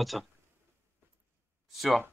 отца. Все.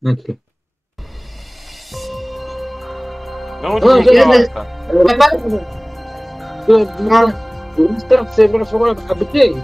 Да Ну, вот я- пожалуйста. Инструкция верховой обучения.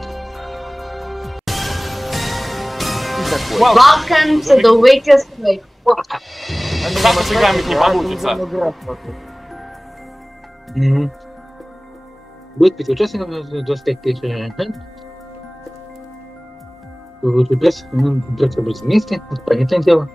Вау, Welcome to the weakest way. Так с играми не получится. Будет пять участников, э, 25 тысяч. Вот придется, ну, придется быть вместе, это понятное дело.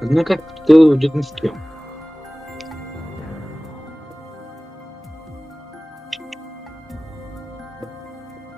Однако, ты идет не с кем.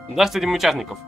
Да, среди участников.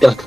Так,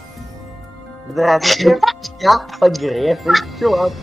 Здравствуйте, я погребный чувак.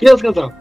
я сказал.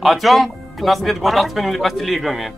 Артем, 15 лет год с какими-нибудь костелигами.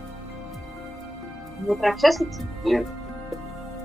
Вы прообщаетесь? Нет.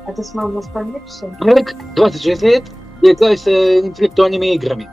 А ты с мамой справишься? Человек 26 лет, является интеллектуальными играми.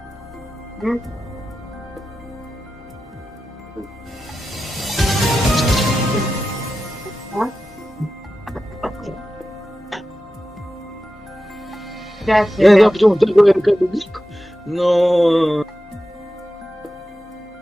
Да, Я не знаю, почему такой кабелик, но...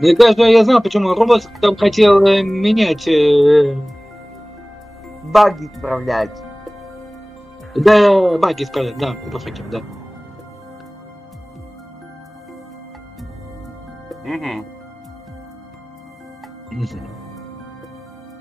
Мне кажется, я знаю, почему робот там хотел э, менять... э, Баги исправлять. Да, баги исправлять, да, хотел, да. Мгм.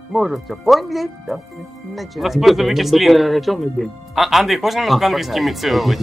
Мы уже все поняли, да? Начинаем. Воспользуй Ну, говорим? А- Андрей, хочешь немножко А, английский имитировать?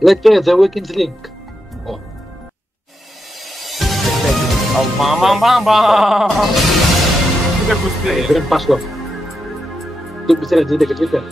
Let's play the Weekend Link. Бам-бам-бам-бам! Ты так успеешь. Прям пошло. Тут быстрее двигай.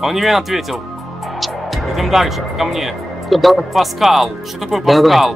А Он неверно ответил. Идем дальше, ко мне. Давай. Паскал. Что такое Давай. Паскал?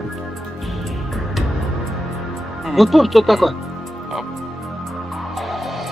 Хм, Ну то, что такое?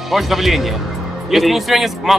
Больше давление. Если не всего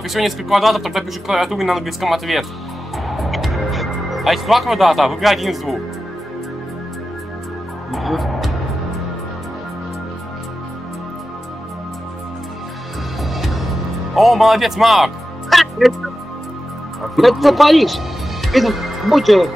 всего несколько квадратов, тогда пиши клавиатуре на английском ответ. А если два квадрата, выбирай один из О, молодец, Марк! Это за Париж. Это будь, э,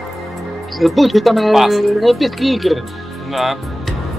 будь вы там Пас. э, Олимпийские игры. Да.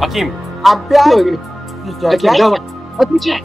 Аким, Опять? Аким, давай. Отвечай.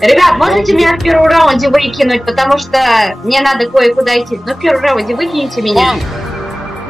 Ребят, можете меня в первом раунде выкинуть, потому что мне надо кое-куда идти. Ну, в первом раунде выкинете меня.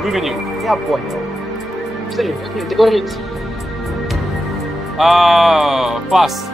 Выгоним. Я понял. Смотри, договорились. А, пас.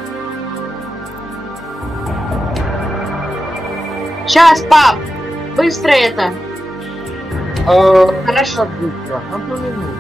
Сейчас, пап. Быстро это. А, Хорошо. Быстро. Одну минуту.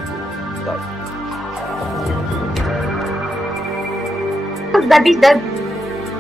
Добить, да?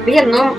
Блин, ну...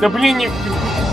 Да блин, не,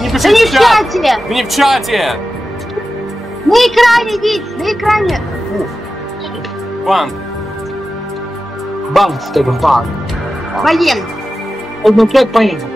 не пиши Да не в в чат! чате! Да не в чате! На экране, Вить, на экране! Панк. Бам с тобой. Бан. Воен. Означает понятно.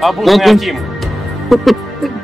Обузный Да, да. Аким.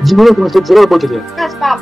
Димон, мы тут заработали. Сейчас, пап.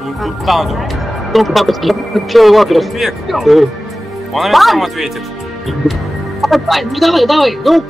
Ну, Тут там же. Ну, папа, что вопрос? Он, наверное, сам ответит. Давай, ну давай, давай, ну.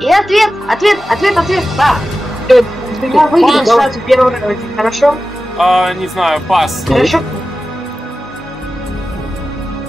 И ответ, ответ, ответ, ответ, пап. э, Я выиграл сразу раунде, хорошо? А, не знаю, пас. Хорошо?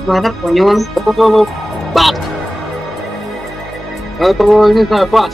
Ладно, понял. Пас. Это, не знаю, пас.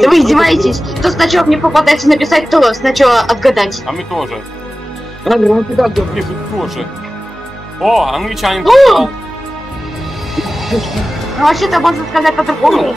Да вы издеваетесь? Кто сначала мне попадается написать, то сначала отгадать. А мы тоже. Ладно, он туда где И тут тоже. О, англичанин О! пришел. Ну, вообще-то можно сказать по-другому.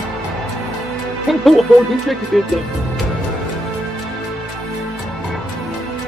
Ничего это.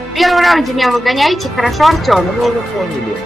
В первом раунде меня выгоняете, хорошо, Артем? Мы уже поняли.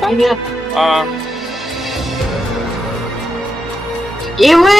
Понятно. А, И мы...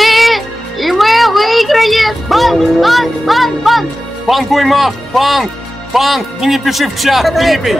И мы выиграли! Бан, бан, бан, бан! панк уймав! Панк! Панк! Ты не пиши в чат, экране.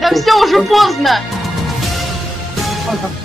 Да все, уже поздно.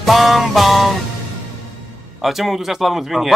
Бам-бам. А чем мы тут о слабом звене?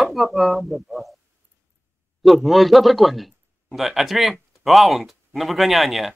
Ба-ба-ба-ба-ба. Слушай, ну игра прикольная. Да, а теперь раунд на выгоняние.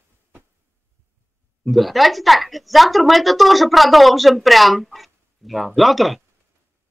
Да. Давайте так, завтра мы это тоже продолжим прям. Да. Завтра?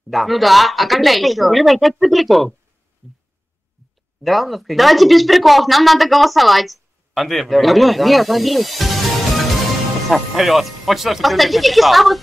Да. Ну да, а когда еще? Ребят, это прикол. Да, у нас конечно, Давайте без приколов, нам надо голосовать. Андрей, Давай. да. нет, Андрей. Вперед. Почитай, что написал. самый...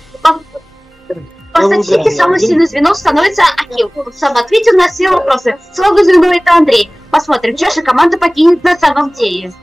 По, по статистике самое сильное звено становится Акил. Сам ответил на все вопросы. Слабое звено это Андрей. Посмотрим, чаша команда покинет на самом деле.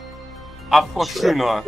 А вход в шину.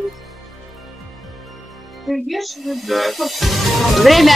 Время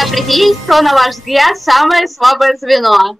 определить, кто, на ваш взгляд, самое слабое звено.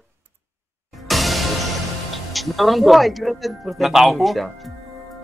Наталку?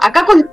А как он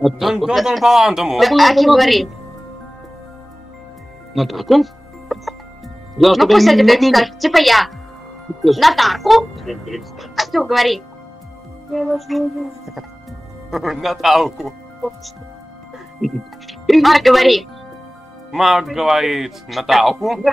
Дон, дон, дон, по рандому. да, Аки говорит? Я, Ну пусть один не- скажет. Типа я. На тарку? А что говори? Наталку. Марк, говори. Марк говорит Наталку.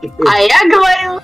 А я говорю...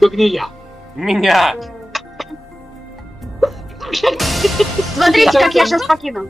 Только не я. Меня. Смотрите, как я сейчас покину.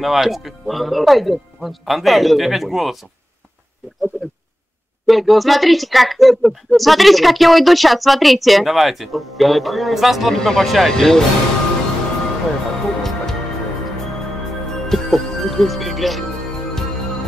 Давай. Андрей, у тебя идет? пять голосов. Смотрите, как... Смотрите, как я уйду сейчас, смотрите. Давайте. Как? Сразу лоббиком пообщайтесь.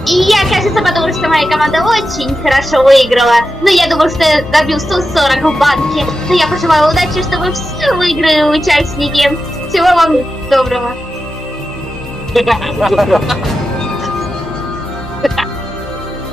И я, кажется, подумала, что моя команда очень хорошо выиграла. Но я думаю, что я добил 140 в банке. Но я пожелаю удачи, чтобы все выиграли участники. Всего вам доброго.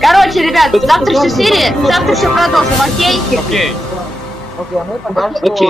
Короче, ребят, завтрашняя серия, завтра все продолжим, окей? Окей. Окей, а мы пока что Окей.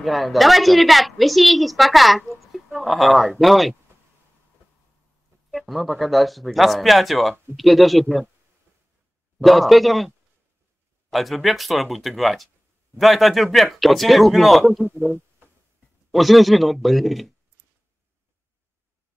играем. Давайте, ребят, веселитесь, пока. Ага. Давай. Давай. Мы пока дальше Нас поиграем. пятеро. Я даже... Да, А. с пятеро. Адилбек, что ли, будет играть? Да, это Адилбек. Он Как сильное я звено. ругну. Он сильное звено, блин.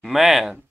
Мэн.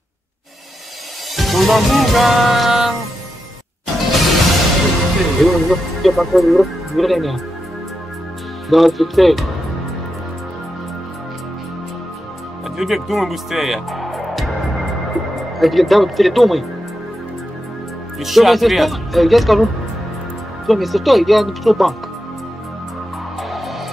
Туда-буган. Я пока время. Двадцать семь. Адилбек, думай быстрее. А теперь давай передумай. Ищи Что, если ответ. что, я скажу, что, если что, я напишу банк.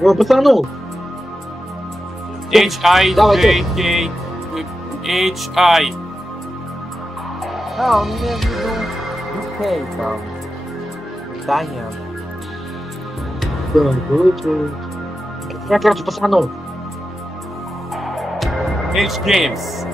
Ну, пацану, H-I-J-K. H-I. А, он имеет в виду UK там. Таня. да, короче, я, короче, пацану, H-Games.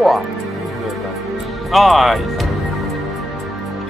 О! где-то. Ай.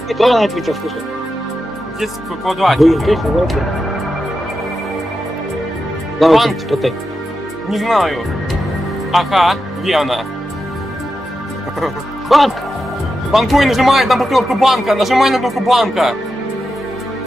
ты правильно ответил, слушай. Здесь в квадрате. Вы, ты, давайте. Давайте, Банк. типа ты. Не знаю. Ага, верно. Банк! Банкуй нажимает на кнопку банка. Нажимай на кнопку банка.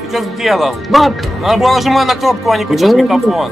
Ты что сделал? Банк! Надо было нажимать на кнопку, а не включать Да, микрофон.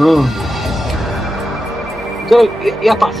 А. Да, я- я пас.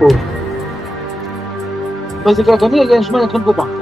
Ой. После как я нажимаю на кнопку банка.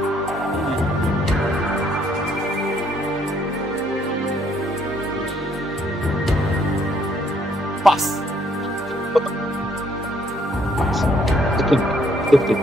Пас. Тык, тык, тык.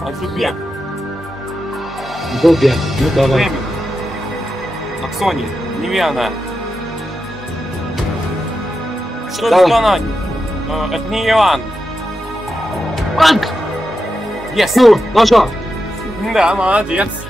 Адилбек. Добре, ну давай. Аксони. Неверно. Что Давай. это страна? Э, Это не Иран. Банк! Yes. Ну, нажал. Да, молодец.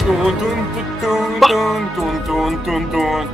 Тун-тун-тун-тун-тун-тун-тун-тун.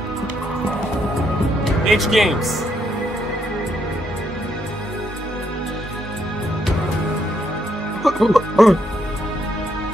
H-Games.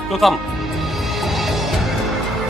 Кто там?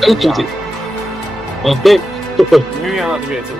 Идите. Он ты тупой. Неверно ответил.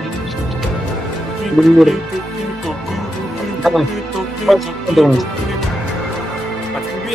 Давай. Давай.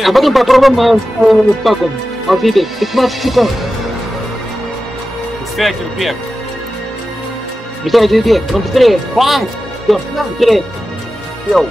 А потом попробуем э, э, как он, алфавит. 15 секунд. Быстрее, Тюрбек. Быстрее, быстрее, ну быстрее. Банк! Всё, быстрее. Пел.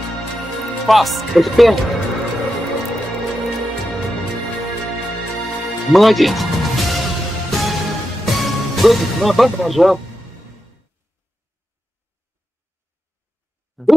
Пас! Быстрее. Молодец. Вроде на банк нажал.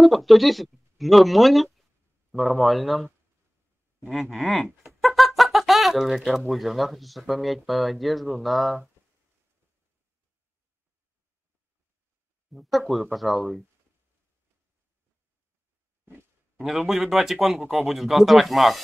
Опа, 110. Нормально. Нормально. Угу. Человек арбузер. Я хочу поменять мою одежду на... Ну, такую, пожалуй. Не забудь выбирать иконку, кого будет голосовать маг.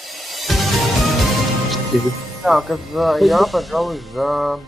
Так, а за... я, пожалуй, за...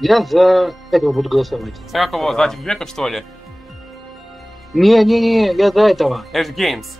Я за этого буду голосовать. За кого? Да. За Тюрбека, что ли? Не-не-не, я за этого. Эш Геймс.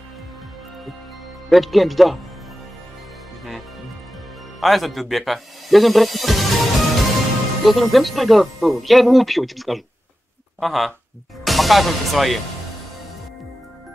Red Games, да. А я за Тюрбека. Я за Games проголосовал. Я его убью, тебе скажу. Ага. Показывайте свои.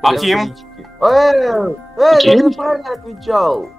Аким. Эй, эй, я неправильно отвечал.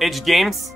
Edge Games.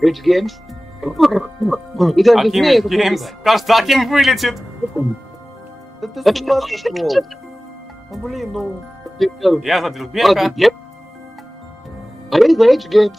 Red Games. Аким Edge Games. Кажется, Аким вылетит. Да ты с ума сошел. Ну блин, ну... Я за А я- а я за Edge Games.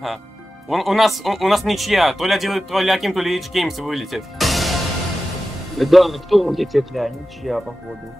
Ага. У, у нас у, у нас ничья. То ли один, то ли Аким, то ли Edge Games вылетит. Да, ну кто улетит? Бля, ничья, походу.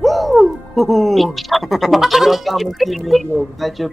Значит,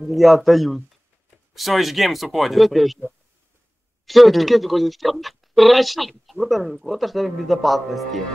я отдаю. Все, Edge Games уходит. Все, Edge Games уходит. Круто, круто, что я в безопасности.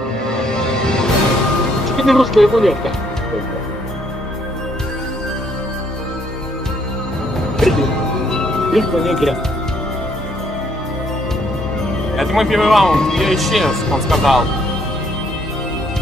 Теперь русская рулетка. Прикольная игра. Это мой первый раунд. Я исчез, он сказал.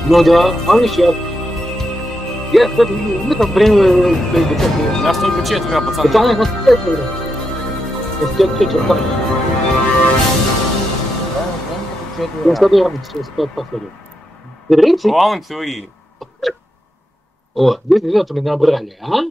Ну да, он сейчас. Я, кстати, мы там прямо... Нас только четверо, пацаны. Пацаны, нас четверо. Нас четверо, пацаны. Ну, с которым сейчас по- походу. Третий? Раунд 3. О, 10 звезд мы набрали, а?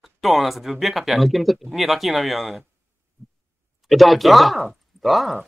Кто у нас? Дилбек опять? Аким ты- Нет, Аким, наверное. Это Аким, да. Да, да.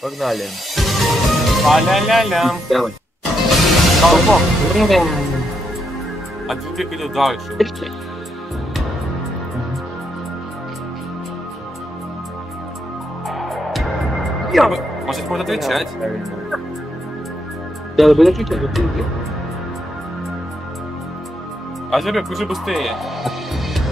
Погнали. А-ля-ля-ля. Давай. Колпак. А Дилбек идет дальше. Может, будет отвечать? Да, будет чуть чуть чуть А Дилбек, уже быстрее.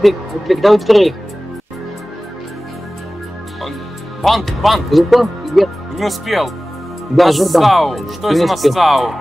Ты, когда у вторых? Он- Банк, банк, Зато я... не успел. Да. Нассау. Что это. Нассау?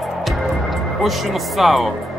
Пущу Нассау.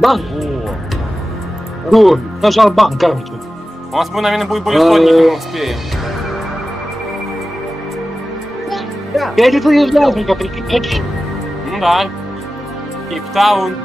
Банк. О, Ну, нажал банк, короче. У нас, будет, наверное, будет более сотни, если мы успеем. Я не заезжал, только прикинь. Ну да. Кейптаун.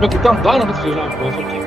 Ну, там, да, мы съезжаем, по сути.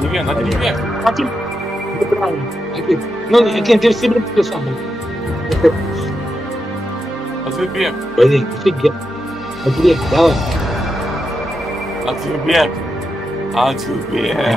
Неверно, это Дилбек. Аким. Неправильно. Аким. Ну, Аким, ты себе ты сам. А Дилбек. Блин, офигеть. Аким, давай. Дилбек.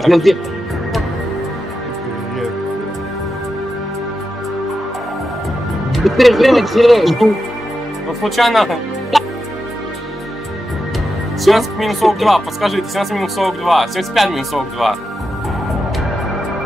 Ну, где? Быстрее время теряешь. Ну, случайно. 17 минус 42, подскажите, 17 минус 42, 75 минус 42.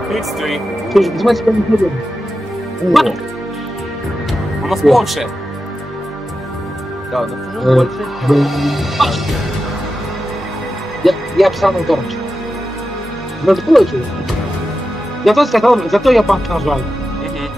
33. Слушай, посмотри, как. Банк. У нас О. больше. Да, у нас уже Э, больше. Я, я обстану, короче. Ну, это получилось. Зато сказал, зато я банк. Мгм.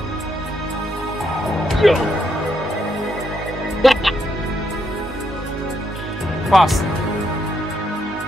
Пас.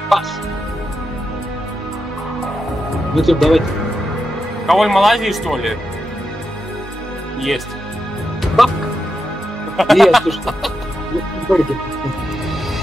Пас. Ну, типа, давайте. Король Малайзии, что ли? Есть. Нет.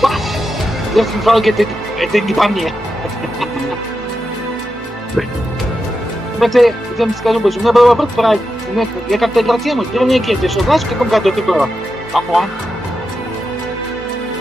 Пас! Я централки, это, это не по мне. Кстати, я тебе скажу больше. У меня был вопрос про... Я как-то играл тему, первый кет, ты что, знаешь, в каком году это было? Каком?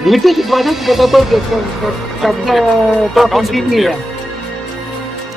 2020, когда только, как- когда была Так,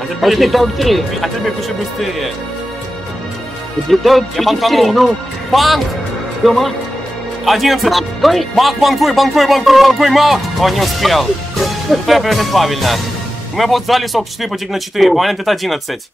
а теперь, там три. а теперь пиши быстрее. Да, Я банканул. ну, Банк! дома. 11! Ой, Мак, банкуй, банкуй, банкуй, банкуй, мак! Он не успел. Ну, это правильно. Мы вот взяли 44 потик на 4, понятно, это 11.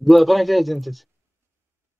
Да, понятие 11.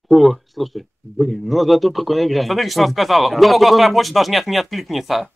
О, слушай, блин, ну зато прикольно играем. Смотри, что она сказала. Да, У того потом- твоя почта даже не, от- не откликнется.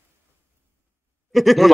Ну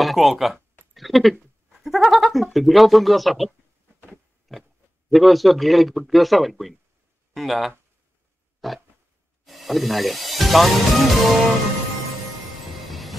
играл будем голосовать. Давай все, голосовать будем. Да. Погнали. Там.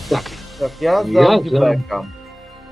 Так, Так, я Я за за. Дюбека.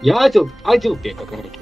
я отел, отел пека, короче.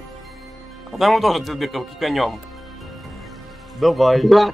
Да мы тоже Дилбеков киканем. Давай. Да,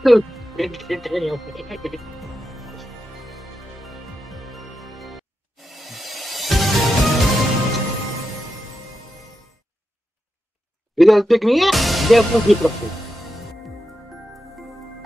Пек меня, я не прошу.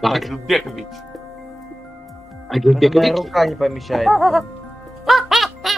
Так, Дилбекович. отел пека Моя рука не помещается.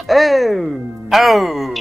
Эу! Оу.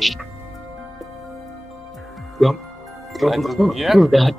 Ну да.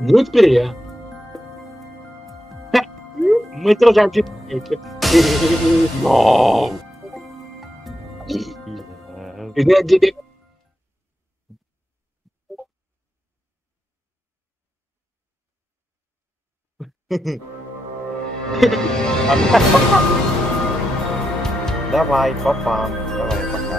Ну теперь я. Мы тоже отел Ноу. Я тебе Давай, папа. Давай, папа.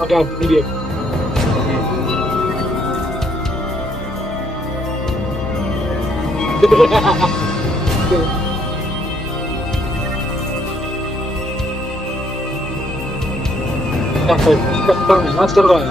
Ага, привет. На второе.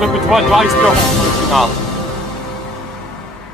Только два, два из трех финал.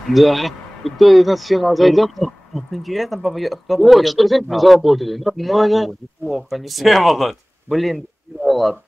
Да. Кто из нас в финал зайдет? Интересно, попадет- кто О, попадет в 14 финал. заработали. Нормально. Неплохо, неплохо. Всеволод. Блин, Всеволод.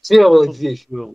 Все вот здесь. был.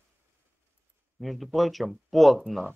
Между прочим, поздно.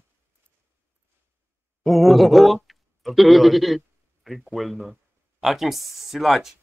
Ого. Прикольно. Аким Силач.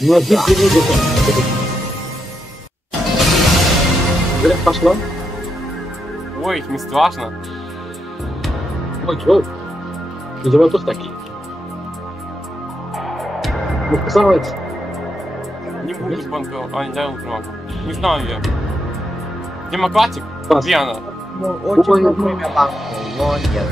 Ну, один период. Бля, пошла. Ой, не страшно. Ой? Что за вопрос такие? Ну, красавец. Не буду банковать. А, не дай лучше Не знаю я. Демократик? Она? Ну, очень Ой, много ну. время банкнул, но нет.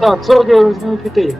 Так, 49 знаю критерий.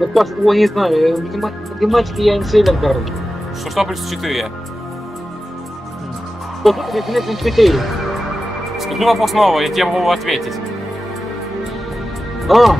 Я пас, о, не знаю, э, матема- математики я не силен, короче. Что, что плюс 4? Вот, это критерий. Скажи вопрос снова, я тебе могу ответить. А,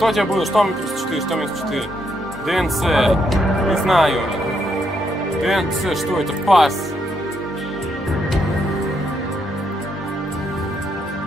Что у тебя было? Что плюс 4? Что минус 4? ДНЦ. Не знаю. ДНЦ, что это? Пас.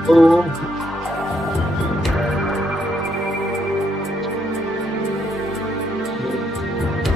о,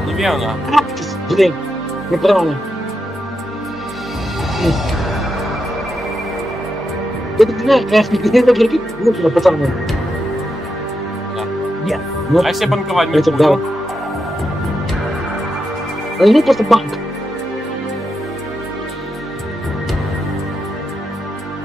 Неверно. блин, неправильно. Это, знаешь, конечно, ну, пацаны. Ну, А если банковать не это да. буду? А ну просто банк.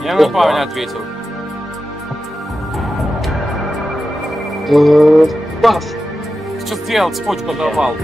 Я на Ого. правильно ответил. Э, Пас. Что сделал? Цепочку оторвал.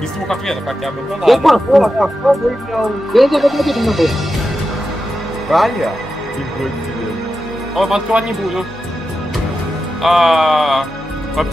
Из двух ответов хотя бы. Ну Я пас, О, а кто выиграл? я не ответил на себе. Ой, банковать не буду. А, Тут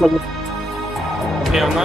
банк. Верно.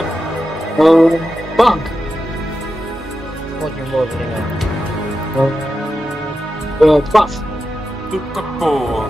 Э, Банк. Очень вовремя. Э, Пас. Тут какого?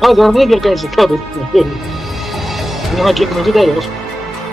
А, Зарнегер, конечно, кабель. Не накинуть не даешь.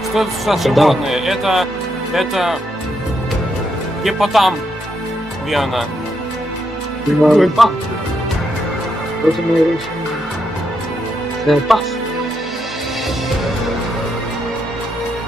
Что это за Да. животные? Это... Это... Гипотам. Э, Пас.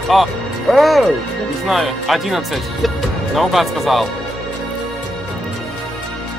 Пас. А, не знаю, 11. Наугад сказал.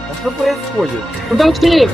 А что происходит? Да быстрее!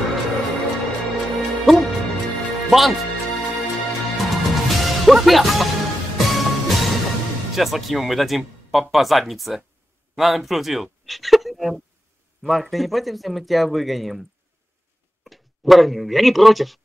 Ну, Банк! Сейчас Акиму мы дадим по, по заднице. На, он крутил. Марк, ты не против, если мы тебя выгоним? Парни, я не против.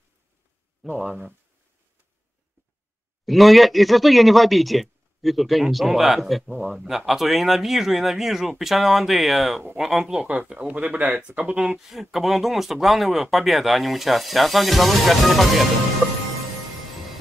Ну ладно. Но я, и зато я не в обиде. Виктор, конечно. Ну да. Ну ладно. Да, а то я ненавижу, ненавижу. Печального Андрея, он, он плохо употребляется. Как будто, он, как будто он думает, что главное победа, а не участие. А на самом деле главное участие, а не победа.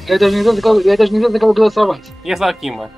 Я даже не знаю, за кого, я даже не знаю, за кого голосовать. Я за Акима.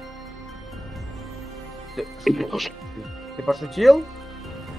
Ты, ты пошутил?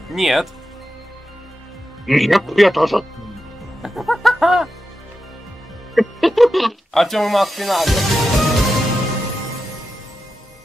Нет. Нет, я тоже. Артем и Мак в финале.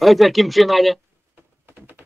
А это каким в финале?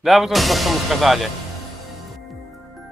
Да, вы тоже что мы сказали.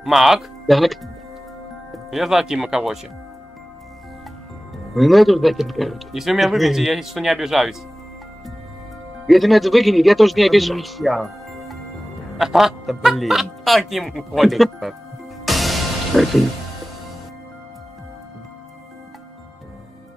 Мак. Так. Я за Акима, короче. Ну это за. Если вы меня выгоните, я что не обижаюсь. Если меня это выгонит, я тоже не обижаюсь. Я. Да блин. Аким уходит.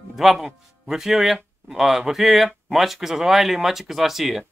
Два б- в эфире. а, в эфире мальчик из Израиля и мальчик из России.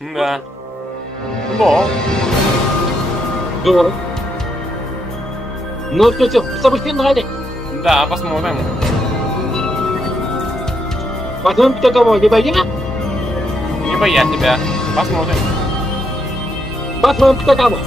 Да. Лол. Здорово. Ну что, все, с тобой в финале. Да, посмотрим. Потом кто кого, либо я, Либо я тебя. Посмотрим. потом кто кого.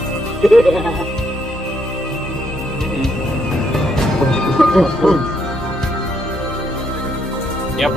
Я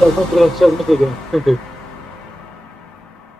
ну, просто сейчас мы туда.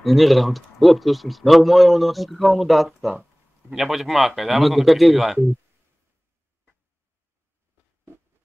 Не раунд. Вот, слушай, нормально у нас. Как вам удастся? Я против Мака, да? Мы Потом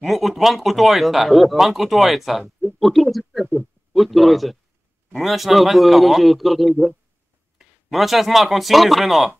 доходили. перестреляем. Мы, у- банк утроится. О, Банк утроится. Утроится. Утроится. Мы начинаем знать с кого? Мы начинаем с Мака, он сильное Опа! звено.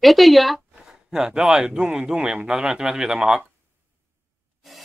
Это я. Да, Давай, думаем, думаем. Называем твоим ответом Мак.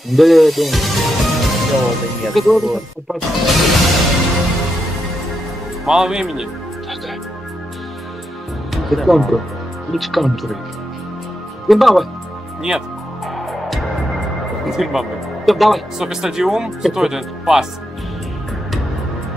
Да, я думаю. Мало времени. Ты контур. Лучше контуры. Зимбабве. Нет. Зимбабве. Давай. Софи Стадиум. Что это? Пас.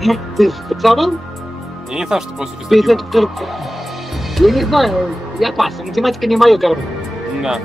Ну, Ты спецовал? Я не знаю, что такое Софи Стадиум. Я не знаю, я пас. Математика не мое, короче. Да.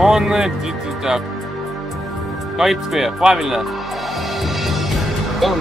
Он, э, где ты так? Карибская, правильно. Там.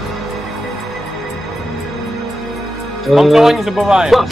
Банкова Э, не забываем. Пас.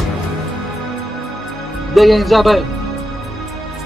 Да я не забыл.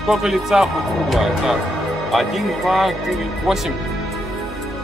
Сколько лица у круга? Так. Один, два, три, восемь.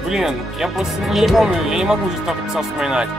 Блин, я просто не помню, я не могу здесь так лица вспоминать.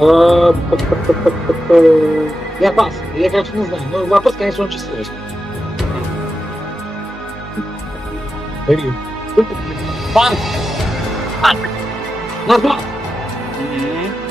Э. Я пас. Я, короче, не знаю. Ну, вопрос, конечно, очень сложный. Блин. Банк! Назад.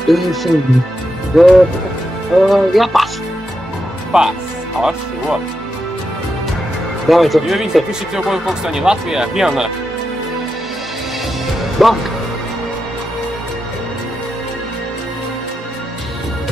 Мгм. Э, э, Я пас. Пас. Хорошо. Давайте. Видите, пишите в какой стране? Латвия, верно. Банк.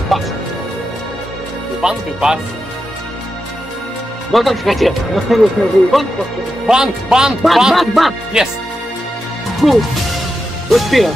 Пас. Банк и пас. Ну, как хотел. Банк, пас. Банк, банк, Банк, банк. банк, банк. Yes. Фу. Успел.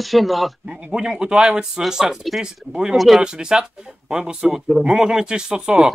Финал. Будем утраивать с 60 тысяч, будем утраивать 60, он был су- Мы можем идти 640.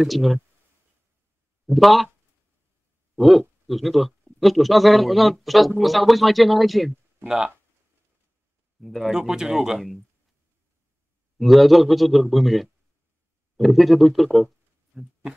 Два. О, слушай, неплохо. Ну что ж, ну, сейчас мы с тобой смотреть на один. Да. Да, Друг против друга. Да, друг будет друг будем играть. Это будет прикол.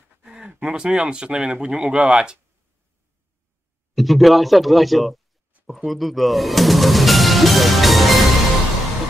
Мы посмеемся сейчас, наверное, будем угорать. Да, согласен. Походу, да.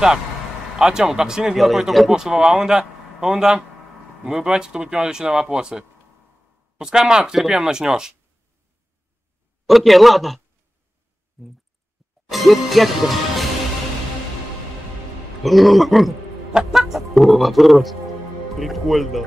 Итак, Артем, как сильно находит только делай. прошлого раунда, раунда, вы выбирайте, кто будет первым отвечать на вопросы. Пускай, Марк, ты первым начнешь. Окей, ладно. Я, тебя. О, вопрос. Прикольно.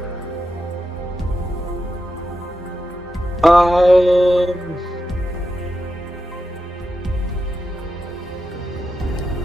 А,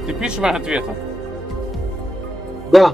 Ты пишешь мои ответы? Да.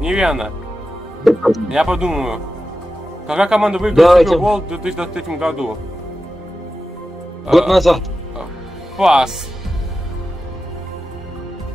Неверно. Я подумаю. Какая команда выиграла Давайте. Супербол в 2023 году? Год А, назад. Пас.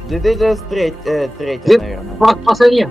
2023, э, третья, Где- наверное. По, по стране.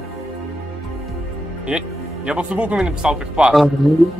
Я, я просто буквами написал как пас. А, ну.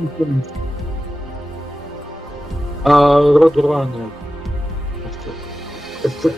А, род Рвана.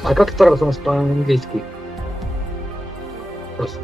А как Тарас у нас по-английски? Просто.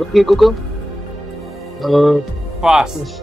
Окей, Google. Э, Пас.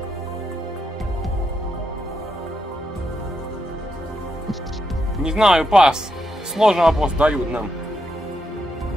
Не знаю, пас. Сложный вопрос дают нам.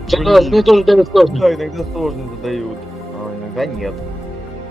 Сейчас мне тоже дали сложно. Да, иногда сложно задают, а иногда нет.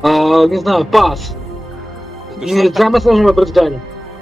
А, не знаю, пас. Не что самое сложное вопрос дали.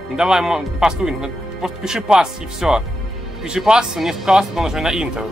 Ну, Давай, пастуй. Просто пиши пас и все. Пиши пас, несколько раз, потом нажми на Enter.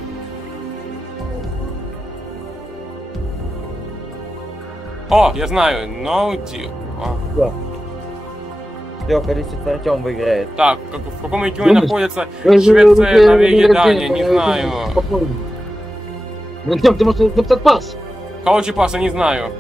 О, я знаю, no deal. А, Все, количество Артем выиграет. Так, как- в каком регионе Думаешь? находится Я же- Швеция, я- Норвегия, я- Дания, я- не я- знаю. попробуй. Ну, Тём, ты можешь написать пас. Короче, паса не знаю.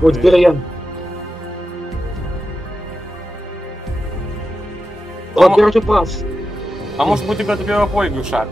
Вот теперь я. Вот, короче, пас. А может быть игра первого проигрыша?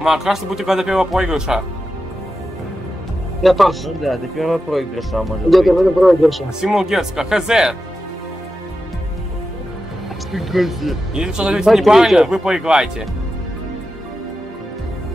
Ма, кажется, будет игра до первого проигрыша. Я пас. Ну да, до первого проигрыша может Где-то быть. в проигрыша. Симул Герцка, ХЗ. Если что-то неправильно, идём. вы проиграете.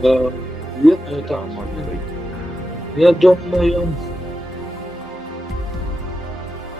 Э, Нет, Да, это, может быть. я думаю,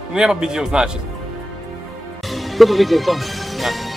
Ну я победил, значит. кто победил там? Да.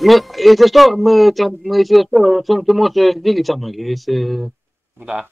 Мы, если что, мы там, мы, если что, Артём, ты можешь двигать со мной, если... Да.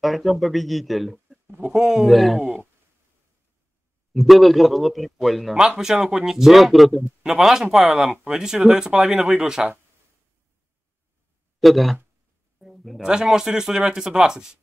Артем победитель. Уху. Ты выиграл. Было прикольно. Мат почему выходит не круто. но по нашим правилам победителю дается половина выигрыша. Да, да. Да. Значит, может, или 109 320.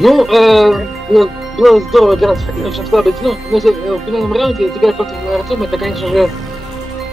Ну, э, было, было здорово играть очень слабый, ну, ну, если, э, в финальном раунде сыграть против Артема, это, конечно же,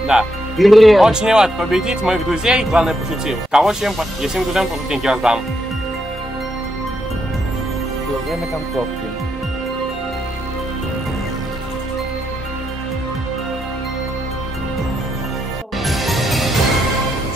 Да. Нереально. Очень рад победить моих друзей, главное пошутил. Короче, я всем друзьям тоже деньги раздам. Время концовки.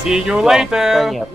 See you later! конец.